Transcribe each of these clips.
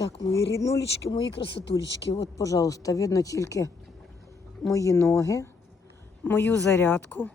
Так, мої ріднулечки, мої красотулечки. От, пожалуйста, видно тільки мої ноги, мою зарядку.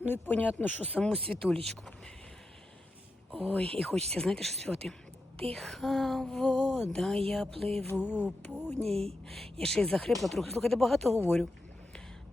Ну і понятно, що саму світулечку. Ой, і хочеться, знаєте, що співати? Тиха вода, я пливу по ній. Я ще й захрипла трохи. Слухайте, багато говорю.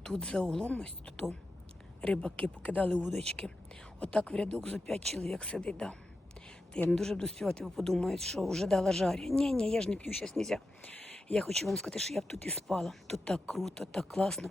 Тут за углом ось тут рибаки покидали удочки. Отак в рядок за п'ять чоловік сидить, да. Я не дуже буду співати, бо подумають, що вже дала жарі. Ні, ні, я ж не п'ю, зараз нельзя. Я хочу вам сказати, що я б тут і спала. Тут так круто, так класно.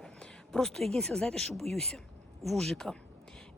Просто єдине, знаєте, що боюся? Вужика.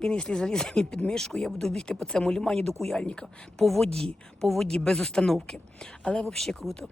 Він, якщо залізе мені під мишку, я буду бігти по цьому лімані до куяльника. По воді, по воді, без остановки. Але взагалі круто.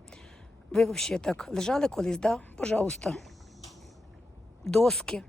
Ви взагалі так лежали колись, да? Пожалуйста. Доски,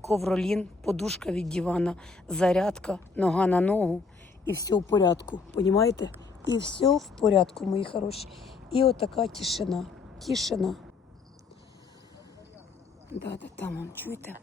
ковролін, подушка від дивана, зарядка, нога на ногу. І все в порядку. Понімаєте? І все в порядку, мої хороші. І отака тишина. Тишина. Да, да, там, он, чуєте?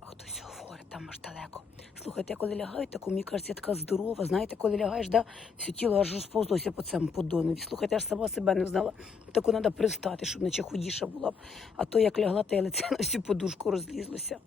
Хтось говорить там аж далеко. Слухайте, я коли лягаю, таку, мені кажеться, я така здорова. Знаєте, коли лягаєш, да, все тіло аж розповзлося по цьому подонові. Слухайте, я ж сама себе не знала. Таку треба пристати, щоб наче худіша була. А то як лягла, та я лице на всю подушку розлізлося.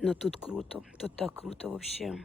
Ну тут круто, тут так круто взагалі.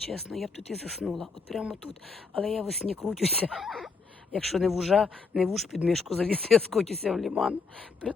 Чесно, я б тут і заснула, от прямо тут. Але я во сні крутюся. Якщо не вужа, не вуж під мишку заліз, я скотюся в ліман.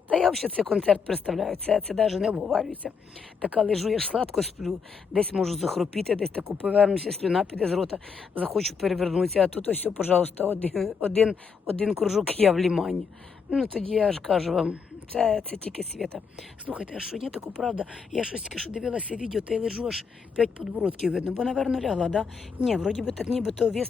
Та я взагалі цей концерт представляю. Це, це навіть не обговорюється. Така лежу, я ж сладко сплю, десь можу захропіти, десь таку повернуся, слюна піде з рота, захочу перевернутися. А тут ось, пожалуйста, один, один, один кружок я в лімані. Ну тоді я ж кажу вам, це, це тільки свята. Слухайте, а що ні, таку правда? Я щось тільки що дивилася відео, та й лежу аж п'ять подбородків видно, бо, напевно, лягла, да? Ні, вроді би так ніби то вес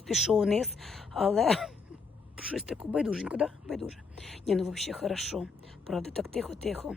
пішов вниз, але щось таке байдуженько, да? Байдуже. Ні, ну взагалі хорошо. Правда, так тихо-тихо.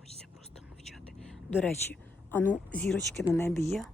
Хочеться просто мовчати. До речі, а ну, зірочки на небі є?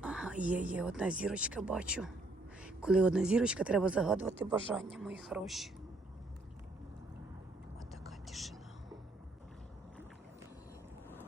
Ага, є, є, одна зірочка бачу. Коли одна зірочка, треба загадувати бажання, мої хороші. Отака тишина.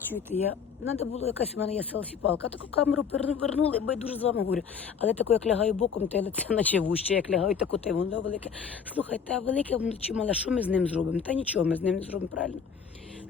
Чуєте, я треба було якась у мене є селфі-палка. Таку камеру перевернули, бо я дуже з вами говорю. Але таку, як лягаю боком, то я наче вуще, як лягаю, таку те воно велике. Слухайте, велике вночі мала, що ми з ним зробимо? Та нічого ми з ним не зробимо правильно.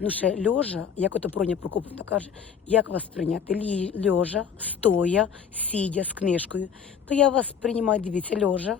Ну ще льожа, як ото Проня Прокоповна каже, як вас прийняти? Лі, льожа, стоя, сидя з книжкою. То я вас приймаю, дивіться, льожа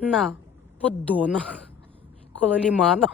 на поддонах, коло лімана,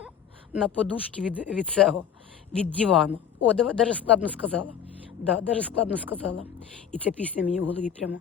на подушки від, від цього, від дивану. О, навіть складно сказала. Да, даже складно сказала. І ця пісня мені в голові прямо.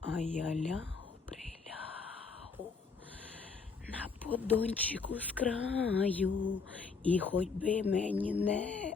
А я лягу, прилягу на подончику з краю, і хоч би мені не.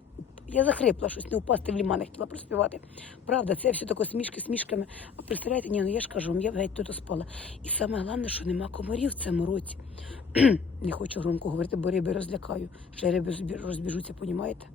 Я захрипла щось, не впасти в ліман, я хотіла проспівати. Правда, це все таке смішки смішками. А представляєте, ні, ну я ж кажу вам, я геть тут спала. І саме головне, що нема комарів в цьому році. не хочу громко говорити, бо риби розлякаю. Ще риби розбі- розбіжуться, понімаєте?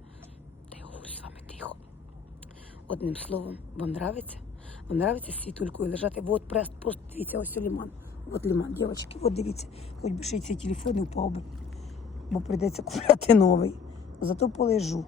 Говорю з вами тихо. Одним словом, вам нравиться? Вам нравиться з світулькою лежати? Вот просто, просто дивіться, ось лиман. От лиман, дівчатки, от дивіться, хоч би ще й цей телефон не впав би, бо прийдеться купляти новий. Зато полежу.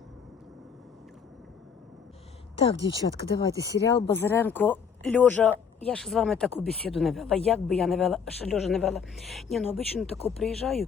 Так, дівчатка, давайте серіал Базаренко Льожа. Я ж з вами таку бесіду не вела. Як би я не вела, що Льожа не вела. Ні, ну обично тако приїжджаю.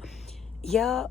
Я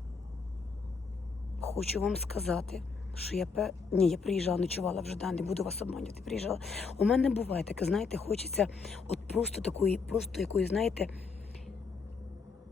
хочу вам сказати, що я. Ні, я приїжджала, ночувала вже, да, не буду вас обманювати. Приїжджала. У мене буває таке, знаєте, хочеться от просто такої, просто якої, знаєте,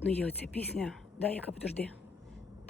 ну є оця пісня, да, яка подожди.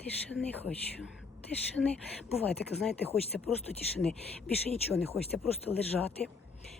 Тишини хочу. Тишини. Буває таке, знаєте, хочеться просто тишини. Більше нічого не хочеться, просто лежати,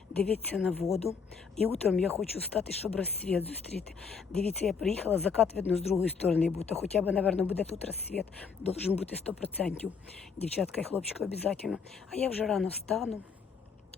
дивитися на воду. І утром я хочу встати, щоб розсвіт зустріти. Дивіться, я приїхала, закат видно з другої сторони буде. Хоча б, напевно, буде тут розсвіт. Должен бути 100%. Дівчатка і хлопчики обов'язково. А я вже рано встану,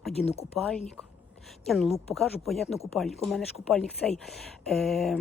одіну купальник. Я ну лук покажу, понятно, купальник. У мене ж купальник цей е,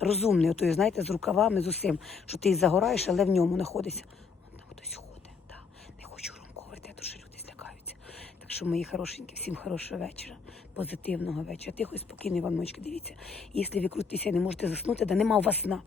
розумний, ото, знаєте, з рукавами, з усім, що ти загораєш, але в ньому знаходишся. Вон там хтось ходить, да. не хочу громко говорити, а то що люди злякаються. Так що, мої хорошенькі, всім хорошого вечора, позитивного вечора. Тихо і спокійної вам ночки. Дивіться, якщо ви крутитеся і не можете заснути, да нема у вас сна.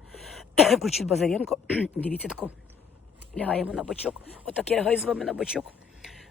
Включіть Базаренко, дивіться тако. Лягаємо на бочок. Отак я лягаю з вами на бочок.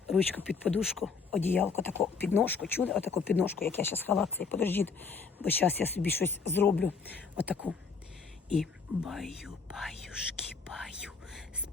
ручку під подушку, одіялко, таку підножку. Чули? Отаку підножку, як я зараз халат цей подождіть, бо зараз я собі щось зроблю. Отаку. І баю, баюшки, баю,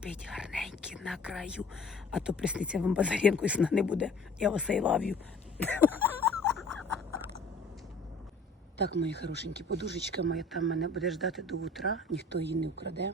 спить гарненькі на краю. А то присниться вам Базаренко і сна не буде. Я вас love you. Так, мої хорошенькі, подушечка моя там мене буде ждати до утра, ніхто її не вкраде.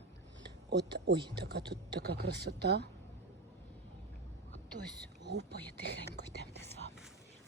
От, ой, така тут така красота. Хтось гупає тихенько, йдемте з вами.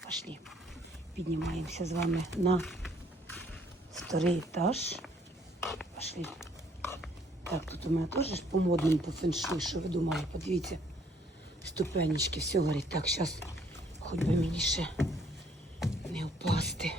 Пошли. Піднімаємося з вами на вторий етаж. Пошли. Так, тут у мене теж по модному по феншуй, що ви думали, подивіться. Ступенечки, все горить. Так, зараз хоч би мені ще не впасти.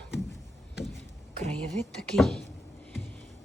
Краєвид такий.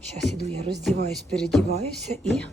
Зараз іду, я роздіваюсь, передіваюся і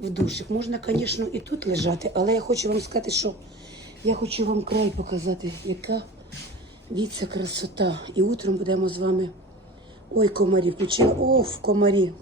в душик. Можна, звісно, і тут лежати, але я хочу вам сказати, що я хочу вам край показати, яка дивіться красота. І утром будемо з вами. Ой, комарі включила. Оф, комарі.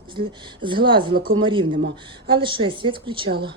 Зглазила, комарів нема. Але що, я світ включала.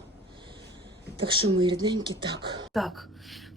Так що, мої рідненькі, так. Так,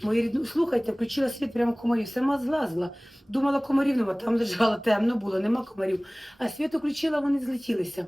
мої рідні, слухайте, включила світ прямо комарів, сама злазила. Думала, комарів нема, там лежала, темно було, нема комарів. А світ включила, вони злетілися.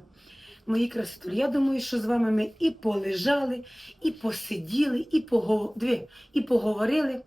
Мої красотулі, я думаю, що з вами ми і полежали, і посиділи, і, погов... Диви, і поговорили.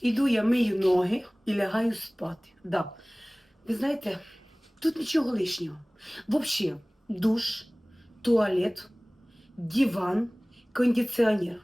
Іду я мию ноги і лягаю спати. Да. Ви знаєте, тут нічого лишнього. Взагалі, душ, туалет, диван, кондиціонер.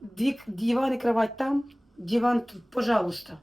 Дві, диван і кровать там, диван тут, пожалуйста.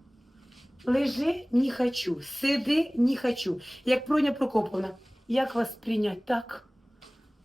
Лежи, не хочу, сиди, не хочу. Як Проня Прокоповна, як вас прийняти? Так?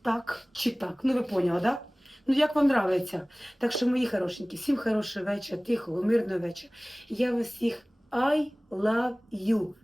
Так чи так? Ну ви поняли, да? Ну як вам нравиться? Так що, мої хорошенькі, всім хорошого вечора, тихого, мирного вечора. Я вас всіх I love you.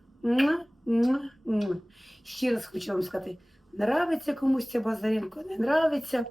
Ще раз хочу вам сказати, нравиться комусь ця базаринка, не нравиться,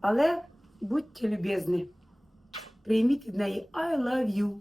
але будьте любезні. Прийміть від неї I love you.